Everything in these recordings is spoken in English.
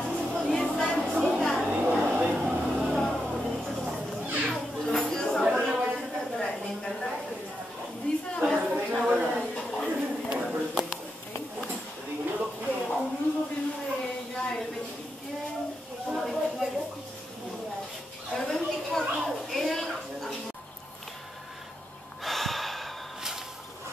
Uh,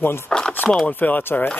one small one fell, that's all right.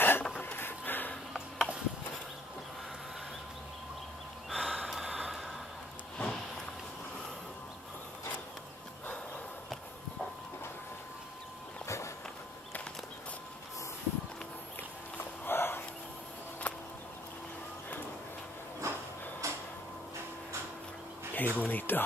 Qué bonito.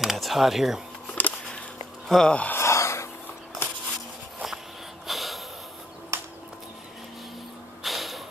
Yeah, it's hot here. Ah. Oh.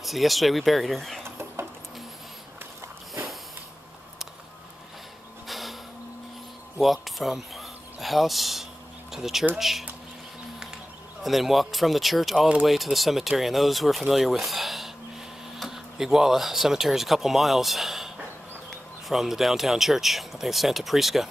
So yesterday we buried her. Walked from the house to the church, and then walked from the church all the way to the cemetery. And those who are familiar with Iguala Cemetery is a couple miles from the downtown church. I think Santa Prisca.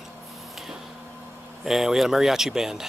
And we had a mariachi band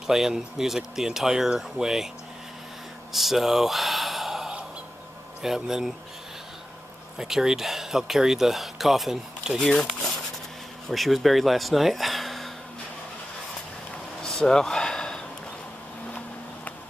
playing music the entire way. So, yeah, and then I carried, helped carry the coffin to here, where she was buried last night. So,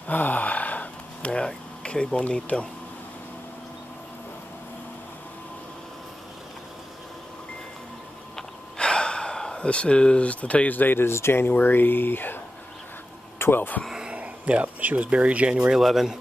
ah, yeah, que bonito. This is the today's date is January 12. Yeah, she was buried January 11,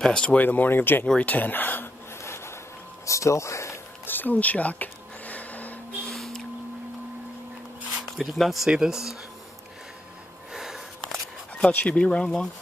passed away the morning of January 10. Still, still in shock. We did not see this. I thought she'd be around long.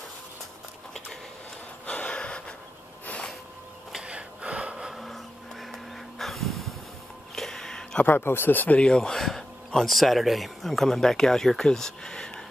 I'll probably post this video on Saturday. I'm coming back out here because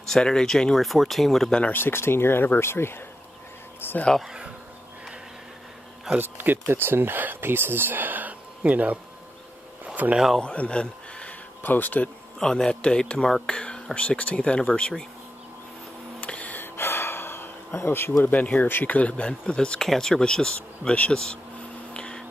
Saturday, January 14 would have been our 16 year anniversary. So I'll just get bits and pieces, you know, for now and then post it on that date to mark our 16th anniversary. I know she would have been here if she could have been, but this cancer was just vicious.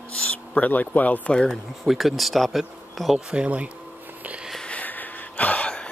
It spread like wildfire and we couldn't stop it, the whole family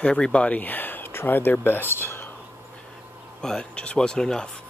everybody tried their best, but just wasn't enough.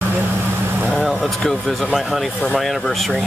Well, let's go visit my honey for my anniversary.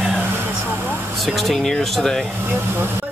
16 years today.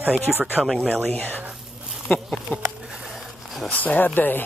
Thank you for coming, Melly. a sad day.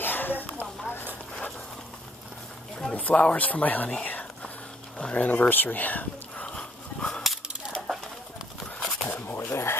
Bringing flowers for my honey. Our anniversary. And more there.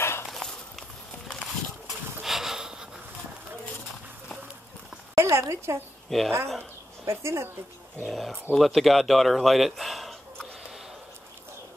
La Richard. Yeah. Ah, persínate. Yeah, we'll let the goddaughter light it.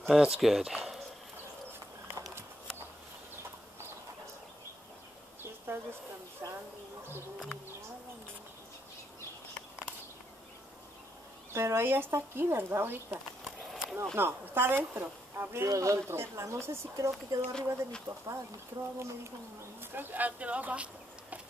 That's good. Pero ella está aquí, ¿verdad? Ahorita. No. No, está adentro. Abrieron para meterla. No sé si creo que quedó arriba de mi papá. Ni Creo algo me dijo mi mamá. quedó abajo.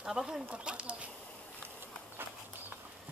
Abajo de mi papá.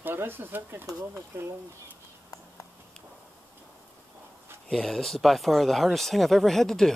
Parece ser que quedó de aquel lado. Yeah, this is by far the hardest thing I've ever had to do.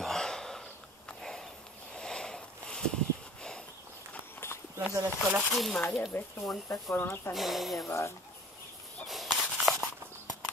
Los de la escuela primaria, ¿ves qué bonita corona también le llevaron?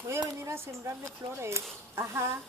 Voy a venir a sembrarle flores. Ajá.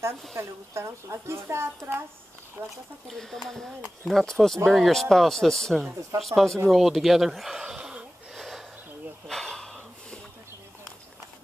Tanto que le gustaron sus Aquí está atrás, la casa que rentó Manuel. You're not supposed to bury your spouse this soon. You're supposed to grow old together.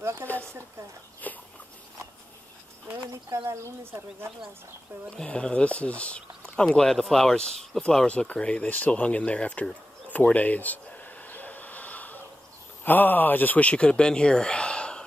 Voy a quedar cerca. Voy a venir cada lunes a regarlas. Yeah, this is. I'm glad the flowers. The flowers look great. They still hung in there after four days. Oh, I just wish you could have been here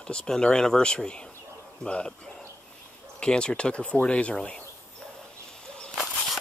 to spend our anniversary. But cancer took her four days early.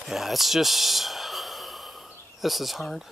Yeah, it's just. This is hard.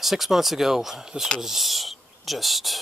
Six months ago, this was just.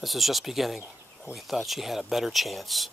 This is just beginning. We thought she had a better chance.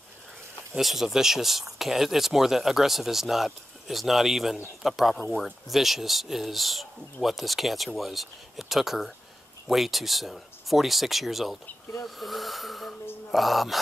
This was a vicious. It's more than aggressive is not is not even a proper word. Vicious is what this cancer was. It took her way too soon. 46 years old. Um,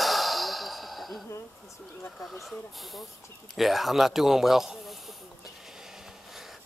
yeah, I'm not doing well.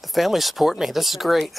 The family support me. This is great.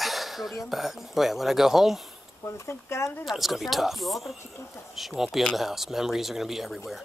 But yeah, when I go home, Cuando estén grandes, las It's gonna be tough. y otras chiquitas. she won't be in the house. Memories are going to be everywhere.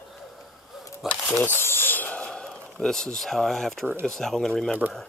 But this, this is how I have to. This is how I'm going to remember her.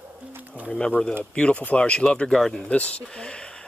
I'll remember the beautiful flowers. She loved her garden. This,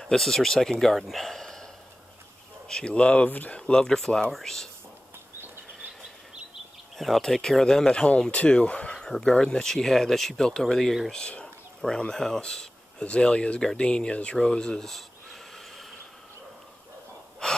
this is her second garden. She loved loved her flowers. And I'll take care of them at home too. Her garden that she had that she built over the years around the house. Azaleas, gardenias, roses.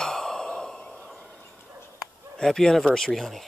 Happy anniversary, honey.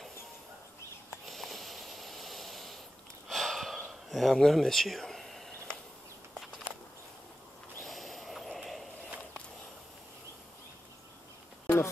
I'm gonna miss you.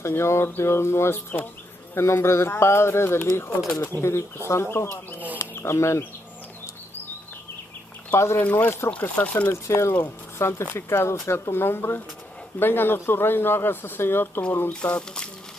Señor Dios nuestro, en nombre del Padre, del Hijo, del Espíritu Santo. Amén. Padre nuestro que estás en el cielo, santificado sea tu nombre. Vénganos tu reino, hágase Señor tu voluntad,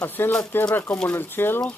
así en la tierra como en el cielo.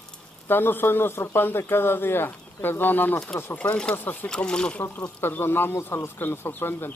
Danos hoy nuestro pan de cada día. Perdona nuestras ofensas, así como nosotros perdonamos a los que nos ofenden.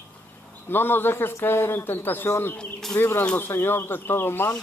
No nos dejes caer en tentación, líbranos Señor de todo mal.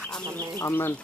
Amén.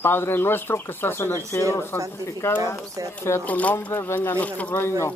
Padre nuestro que estás en el cielo, santificado sea tu nombre, venga nuestro reino.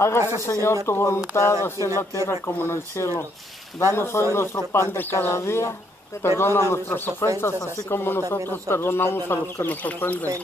Hágase Señor tu voluntad, así en la tierra como en el cielo. Danos hoy nuestro pan de cada día. Perdona nuestras ofensas, así como nosotros perdonamos a los que nos ofenden.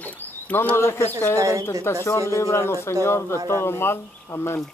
No nos dejes caer en tentación, líbranos Señor de todo mal. Amén.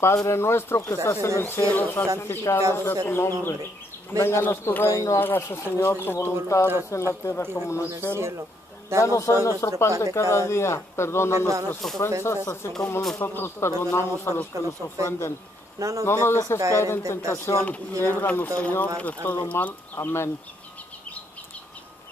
Padre nuestro que estás en el cielo, santificado sea tu nombre. Vénganos tu reino, hágase Señor tu voluntad, así en la tierra como en el cielo. Danos hoy nuestro pan de cada día, perdona nuestras ofensas, así como nosotros perdonamos a los que nos ofenden. No nos dejes caer en tentación, líbranos Señor de todo mal. Amén.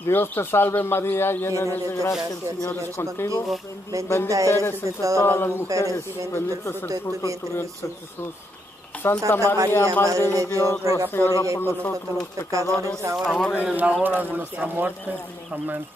Dios te salve María, llena eres de gracia, el Señor es contigo. Bendita eres entre todas las mujeres, bendito es el fruto de tu vientre Jesús. Santa María, Madre de Dios, ruega por nosotros los pecadores, ahora y en la hora de nuestra muerte. Amén.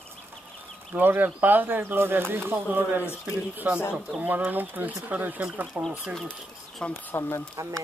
Gloria al Padre, gloria al Hijo, gloria al Espíritu Santo, como era en un principio ahora y siempre por los siglos. Santos, amén. Amén.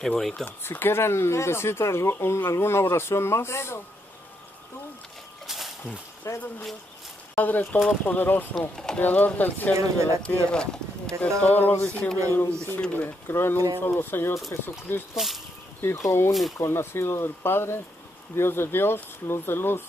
Qué bonito. Si quieren decir algu- un- alguna oración más. Fredo, tú. Fredo en Dios. Padre Todopoderoso, Creador del cielo y de la tierra, de todo lo visible y lo invisible, creo en un solo Señor Jesucristo, Hijo único, nacido del Padre, Dios de Dios, luz de luz,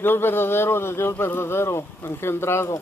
Dios verdadero de Dios verdadero, engendrado,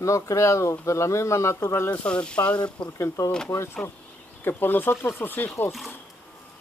no creado, de la misma naturaleza del Padre, por quien todo fue hecho, que por nosotros sus hijos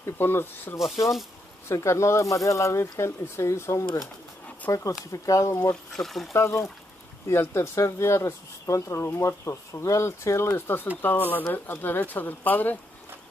y por nuestra salvación se encarnó de María la Virgen y se hizo hombre. Fue crucificado, muerto, sepultado y al tercer día resucitó entre los muertos. Subió al cielo y está sentado a la derecha del Padre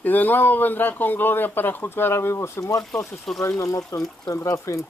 y de nuevo vendrá con gloria para juzgar a vivos y muertos y su reino no ten- tendrá fin.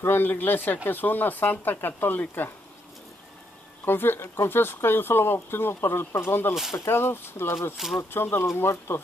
Creo en la iglesia que es una santa católica. Confie- confieso que hay un solo bautismo para el perdón de los pecados y la resurrección de los muertos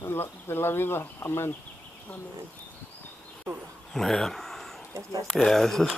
en la- de la vida. Amén. Yeah. Ya estás. Yeah, this is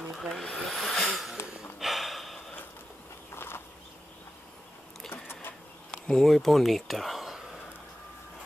muy bonita.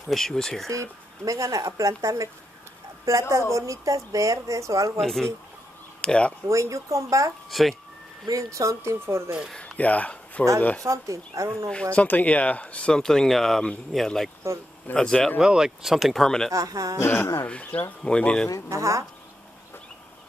Wish she was here. Sí, vengan a plantarle plantas bonitas verdes o algo así. Yeah. When you come back, See? bring something for the Yeah. For the something. I don't know what. something. Yeah. Something. Um. Yeah. Like for- a well, like something permanent. ajá. Yeah. Muy bien. Ajá.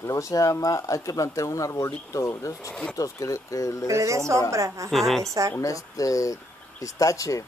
Luego se llama, hay que plantar un arbolito de esos chiquitos que, le- que le Que le dé dé sombra. sombra. Ajá, exacto. Un este pistache.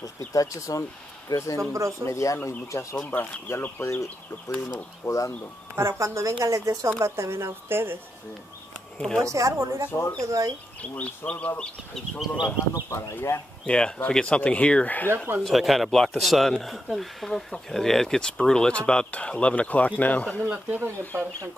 Los pitaches son crecen Sombrosos. mediano y mucha sombra. Ya lo puede, lo puede uno podando. Para cuando vengan les dé sombra también a ustedes. Sí. Como Yeah. ese árbol, mira cómo quedó ahí. Como el sol va, el sol va bajando para allá. Yeah, so I get something here I kind of block the sun. Yeah, it gets brutal. It's about 11 o'clock now.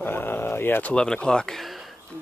Uh, yeah, it's 11 o'clock.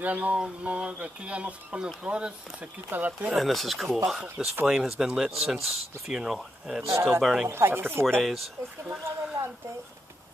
Ya no, no, aquí ya no se ponen flores, se quita la tierra. And this is cool. es un paso. This flame has been lit since the funeral, and it's still burning after four days. Es que más adelante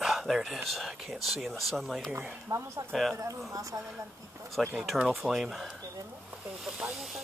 ah, There it is. I can't see in the sunlight here. Yeah. cooperarnos más adelantito. It's like an eternal flame. Queremos que mi papá no está-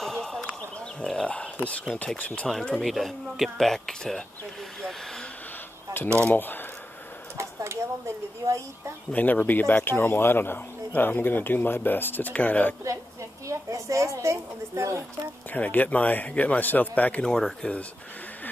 quería estar encerrado. Yeah, this is going to take some time for me to get back to, Que desde aquí to normal. Hasta donde le dio a May never be back to normal. I don't know. I'm going to do my best. It's kind of es este, donde está Richard. kind of get my get myself back in order because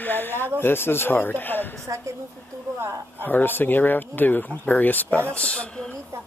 Y al lado This is hard. Para que saque en un futuro a, a hardest thing you ever have to do, bury a Haga spouse. panteonita.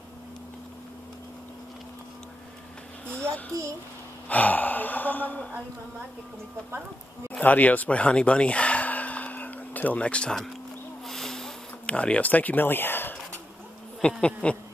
Y aquí le digo a, mami- a mi mamá que con mi papá no. mi- Adios, my honey bunny. Until next time. Adios. Thank you, Millie.